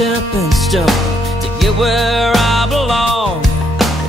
stone to get where I belong.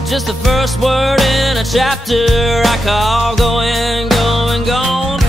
Just the first word in a chapter I call going, going, gone.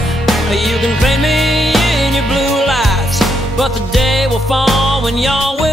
You can paint me in your blue lights, but the day will fall when y'all will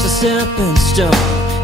just a stepping stone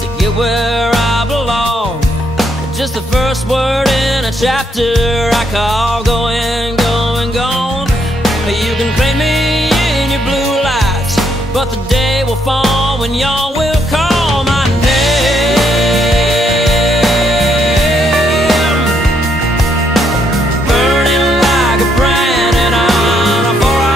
to get where I belong. Just the first word in a chapter I call going, going, gone. You can paint me in your blue lights, but the day will fall when y'all will call.